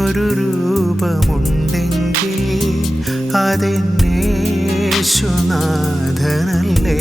സ്നേഹത്തിനൊരു രൂപമുണ്ടെങ്കിൽ അതെന്നേശുനാഥനല്ലേ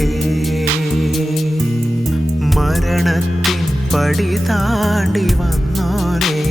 മരണത്തിൻ പടി താണ്ടി വന്നോനെ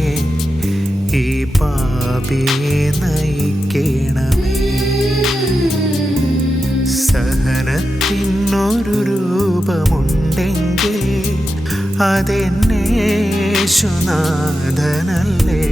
ഈ പാപിയെ നയിക്കണമേ. സഹനത്തിനൊരു രൂപമുണ്ടെങ്കിൽ അതെന്നേശുനാഥനല്ലേ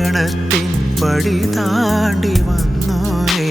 മരണത്തിൻ പടി താണ്ടി വന്നോനെ.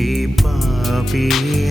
ഈ പാപിയെ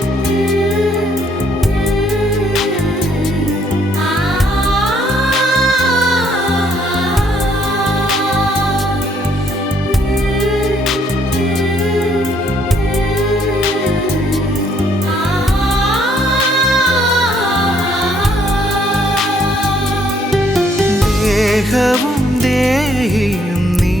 ദേഹവും ദേഹിയും നീ.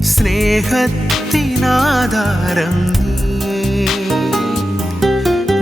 സ്നേഹത്തിനാധാരം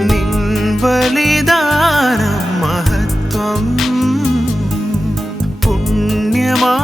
നിൻ ബലിദാനം മഹത്വം. പുണ്യമാർഗത്തിൻ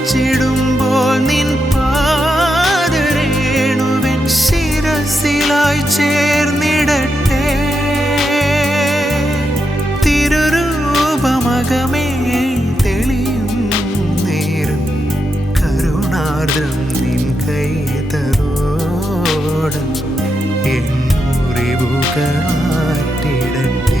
എന്നുറിവുകളാറ്റിടട്ടെ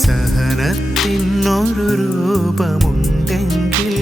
സഹനത്തിനൊരു രൂപമുണ്ടെങ്കിൽ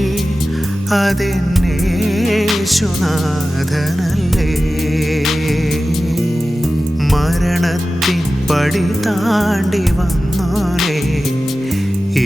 അതെന്നേശുനാഥനല്ലേ മരണത്തിൻ പടി താണ്ടി വന്നോനെ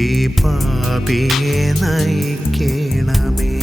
ഈ പാപിയെ നയിക്കണമേ.